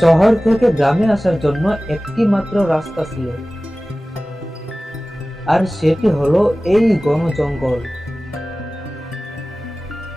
শহর থেকে গ্রামে আসার জন্য একটি মাত্র রাস্তা ছিল। আর সেটি হলো এই ঘন জঙ্গল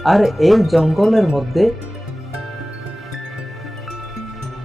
আর এই জঙ্গলের মধ্যে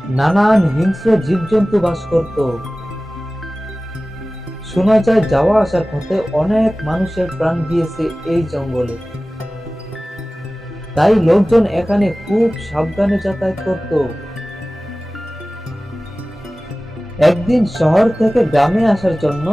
নানান হিংস্র জীবজন্তু বাস করত। শোনা যায়, যাওয়া আসার পথে অনেক মানুষের প্রাণ গিয়েছে এই জঙ্গলে। তাই লোকজন এখানে খুব সাবধানে যাতায়াত করত। একদিন শহর থেকে গ্রামে আসার জন্য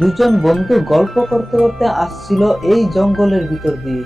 দুজন বন্ধু গল্প করতে করতে আসছিল এই জঙ্গলের ভিতর দিয়ে।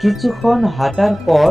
কিছুক্ষণ হাঁটার পর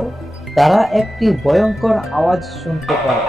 তারা একটি ভয়ঙ্কর আওয়াজ শুনতে পায়।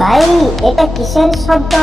ভাই, এটা কিসের শব্দ?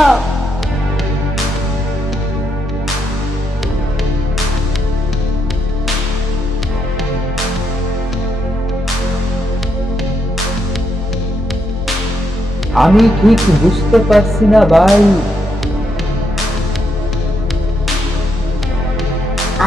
আমি ঠিক বুঝতে পারছি না ভাই।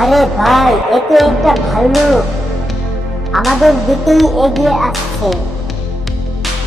আরে ভাই এতে একটা ভাল্লুক। আমাদের দিকেই এগিয়ে আসছে।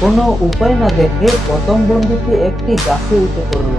কোনো উপায় না দেখে প্রথম বন্ধুটি একটি গাছে উঠে পড়ল।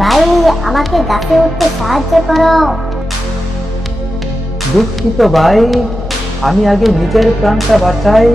ভাই আমাকে গাছে উঠতে সাহায্য করো। দুঃখিত ভাই আমি আগে নিজের প্রাণটা বাঁচাই।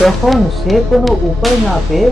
তখন সে কোনো উপায় না পেয়ে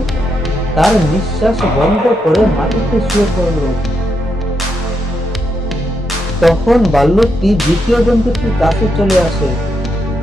তার নিঃশ্বাস বন্ধ করে মাটিতে শুয়ে পড়ল। তখন বাল্যকটি দ্বিতীয় বন্ধুটির কাছে চলে আসে।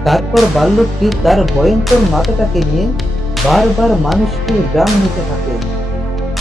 তারপর বাল্যকটি তার ভয়ঙ্কর মাথাটাকে নিয়ে বারবার মানুষকে গ্রাম নিতে থাকে।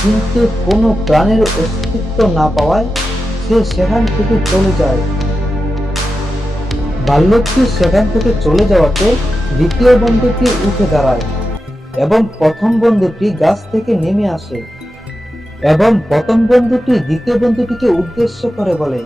কিন্তু কোনো প্রাণের অস্তিত্ব না পাওয়ায় সে সেখান থেকে চলে যায়। বাল্যকটি সেখান থেকে চলে যাওয়াতে দ্বিতীয় বন্ধুটি উঠে দাঁড়ায় এবং প্রথম বন্ধুটি গাছ থেকে নেমে আসে এবং প্রথম বন্ধুটি দ্বিতীয় বন্ধুটিকে উদ্দেশ্য করে বলে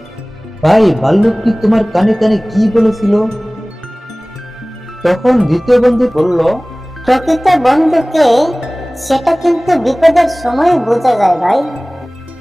ভাই বাল্যকটি তোমার কানে কানে কি বলেছিল? তখন দ্বিতীয় বন্ধু বলল প্রকৃত বন্ধুকে সেটা কিন্তু বিপদের সময় বোঝা যায় ভাই।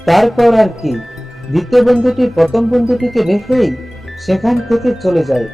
তারপর আর কি দ্বিতীয় বন্ধুটি প্রথম বন্ধুটিকে রেখেই সেখান থেকে চলে যায়।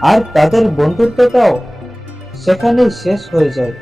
আর তাদের বন্ধুত্বটাও সেখানেই শেষ হয়ে যায়।